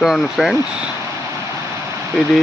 చూడండి ఫ్రెండ్స్. ఇది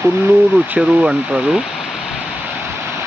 కుల్లూరు చెరువు అంటారు.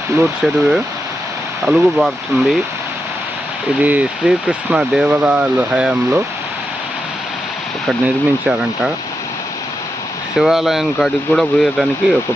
కుల్లూరు చెరువు అలుగు బారుతుంది ఇది శ్రీకృష్ణ దేవరాయల హయాంలో ఇక్కడ నిర్మించారంట. శివాలయం కాడికి కూడా పోయేదానికి ఒక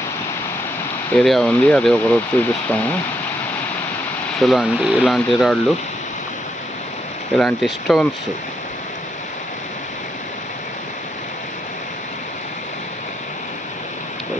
ఏరియా ఉంది. అది ఒకరోజు చూపిస్తాము. చూడండి ఇలాంటి రాళ్ళు ఇలాంటి స్టోన్స్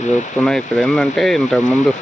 దొరుకుతున్నాయి ఇక్కడ ఏంటంటే ఇంతకుముందు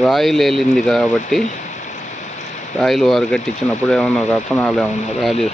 రాయిలు వేలింది కాబట్టి రాయిలు వారు కట్టించినప్పుడు ఏమన్నా రతనాలు ఏమన్నా రాలి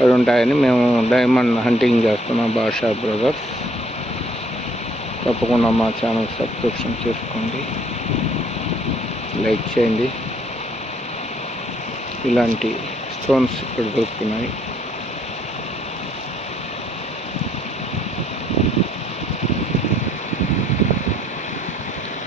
అవి ఉంటాయని మేము డైమండ్ హంటింగ్ చేస్తున్నాం బాషా బ్రదర్స్. తప్పకుండా మా ఛానల్ సబ్స్క్రిప్షన్ చేసుకోండి. లైక్ చేయండి. ఇలాంటి స్టోన్స్ ఇక్కడ దొరుకుతున్నాయి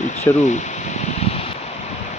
ఈ చెరువు.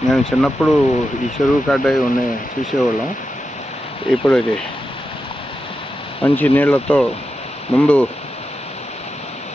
మేము చిన్నప్పుడు ఈ చెరువు కాడ ఉన్నాయి చూసేవాళ్ళం. ఇప్పుడు ఇది మంచి నీళ్ళతో ముందు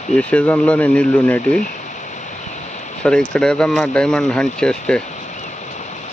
ఈ సీజన్లోనే నీళ్ళు ఉండేటివి. సరే ఇక్కడ ఏదన్నా డైమండ్ హంట్ చేస్తే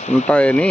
ఉంటాయని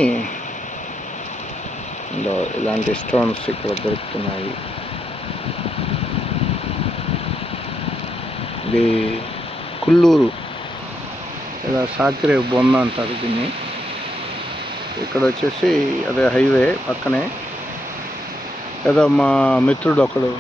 ఇలాంటి స్టోన్స్ ఇక్కడ దొరుకుతున్నాయి. ఇది కుల్లూరు. ఇలా సాకిరే బొంద అంటారు దీన్ని. ఇక్కడ వచ్చేసి అదే హైవే పక్కనే. ఏదో మా మిత్రుడు ఒకడు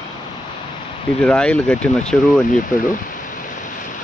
ఇది రాయిలు కట్టిన చెరువు అని చెప్పాడు.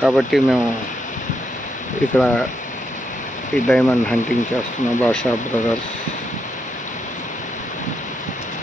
కాబట్టి మేము ఇక్కడ ఈ డైమండ్ హంటింగ్ చేస్తున్నాం బాషా బ్రదర్స్.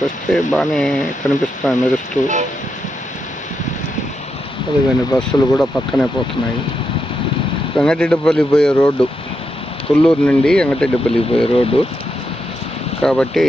వస్తే బాగానే కనిపిస్తాయి మెరుస్తూ. అది కానీ బస్సులు కూడా పక్కనే పోతున్నాయి. వెంకటరెడ్డిపల్లి పోయే రోడ్డు కొల్లూరు నుండి వెంకటెడ్డిపల్లి పోయే రోడ్డు. కాబట్టి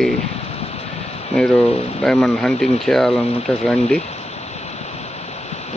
మీరు డైమండ్ హంటింగ్ చేయాలనుకుంటే రండి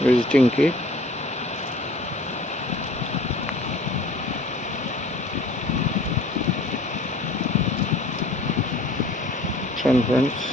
విజిటింగ్కి. చూడండి ఫ్రెండ్స్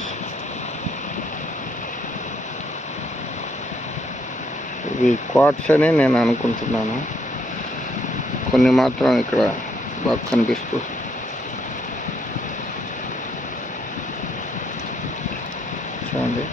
ఇవి క్వార్ట్స్ అని నేను అనుకుంటున్నాను. కొన్ని మాత్రం ఇక్కడ బాగా కనిపిస్తూ. చూడండి.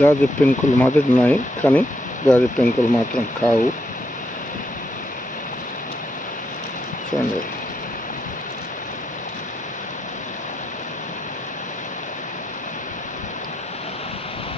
గాజు పెంకులు మాత్రం ఉన్నాయి కానీ గాజు పెంకులు మాత్రం కావు. చూడండి.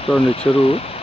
చూడండి చెరువు.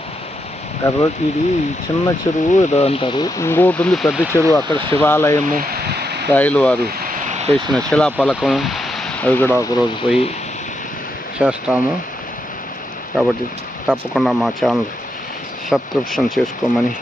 ఎర్ర ఇది చిన్న చెరువు ఏదో అంటారు. ఇంకోటి ఉంది పెద్ద చెరువు అక్కడ శివాలయము రాయలు వారు చేసిన శిలాఫలకం. అవి కూడా ఒకరోజు పోయి చేస్తాము. కాబట్టి తప్పకుండా మా ఛానల్ సబ్స్క్రిప్షన్ చేసుకోమని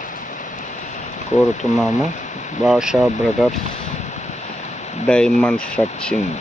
కోరుతున్నాము. Basha brothers diamond searching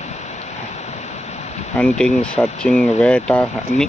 hunting searching వేట అన్నీ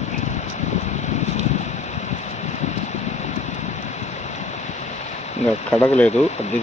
ఇంకా కడగలేదు. అది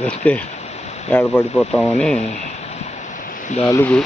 ఏడపడిపోతామని దాలుగు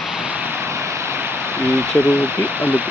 ఈ చెరువుకి అలుగు.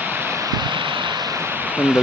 అండ్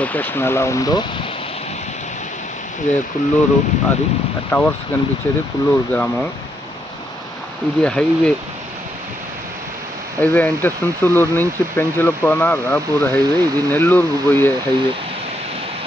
లొకేషన్ ఎలా ఉందో ఇదే కుల్లూరు అది ఆ టవర్స్ కనిపించేది కుల్లూరు గ్రామం. ఇది హైవే. హైవే అంటే సున్సులూరు నుంచి పెంచులపోన రాపూర్ హైవే. ఇది నెల్లూరుకు పోయే హైవే.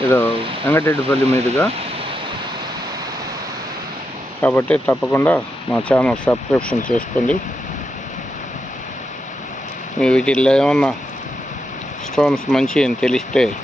ఏదో వెంకటరెడ్డిపల్లి మీదుగా. కాబట్టి తప్పకుండా మా ఛానల్ సబ్స్క్రిప్షన్ చేసుకోండి. మీ వీటిల్లో ఏమన్నా స్టోన్స్ మంచి అని తెలిస్తే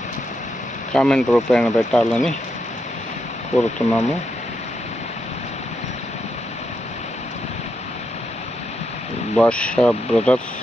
కామెంట్ రూపాయన పెట్టాలని కోరుతున్నాము. బాషా బ్రదర్స్.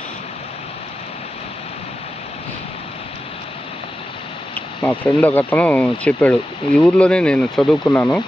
మా ఫ్రెండ్ ఒక అతను చెప్పాడు. ఈ ఊర్లోనే నేను చదువుకున్నాను.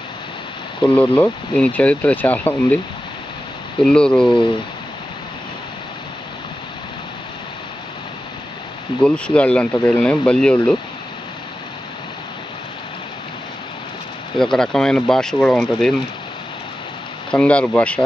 కొల్లూరులో. దీని చరిత్ర చాలా ఉంది. కొల్లూరు గొలుసుగాళ్ళు అంటారు వీళ్ళని బల్యోళ్ళు. ఇది ఒక రకమైన భాష కూడా ఉంటుంది. కంగారు భాష.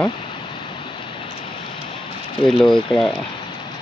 వీళ్ళు ఇక్కడ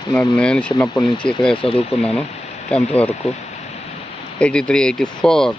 నేను చిన్నప్పటి నుంచి ఇక్కడే చదువుకున్నాను టెన్త్ వరకు. Eighty three eighty four.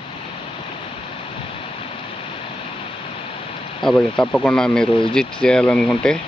కాబట్టి తప్పకుండా మీరు విజిట్ చేయాలనుకుంటే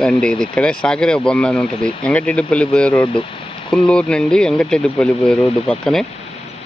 రండి. ఇది ఇక్కడే సాగరే బొంద అని ఉంటుంది. ఎంగటెడ్డిపల్లి పోయే రోడ్డు. కుల్లూరు నుండి ఎంగటెడ్డిపల్లి పోయే రోడ్డు పక్కనే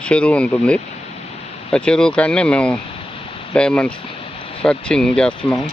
చెరువు ఉంటుంది. ఆ చెరువు కాడనే మేము డైమండ్స్ సర్చింగ్ చేస్తున్నాం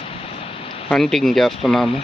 హంటింగ్ చేస్తున్నాము.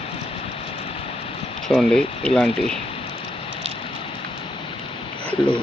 చూడండి ఇలాంటి వాళ్ళు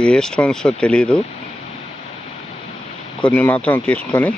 ఏ స్టోన్స్ తెలీదు. కొన్ని మాత్రం తీసుకొని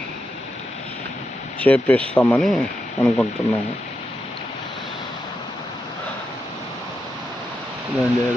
చేపిస్తామని అనుకుంటున్నాను.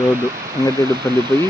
రోడ్డు. అంగతేడుపల్లి పోయి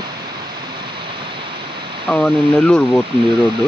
అవన్నీ నెల్లూరు పోతుంది ఈ రోడ్డు.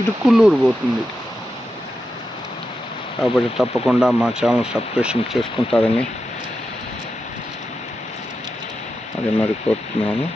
ఇటు కుల్లూరు పోతుంది. కాబట్టి తప్పకుండా మా ఛానల్ సబ్స్క్రిప్షన్ చేసుకుంటారని అది మరి కోరుతున్నాను.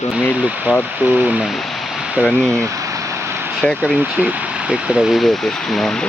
సో నీళ్ళు పారుతూ ఉన్నాయి. ఇక్కడ అన్నీ సేకరించి ఇక్కడ వీడియో తీస్తున్నామండి.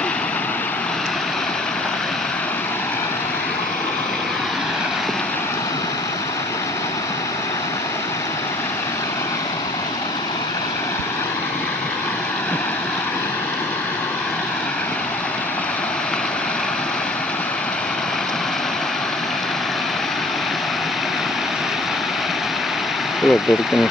ఇలా దొరికిన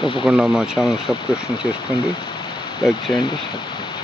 తప్పకుండా మా ఛానల్ సబ్స్క్రిప్షన్ చేసుకోండి. లైక్ చేయండి సబ్స్క్రైబ్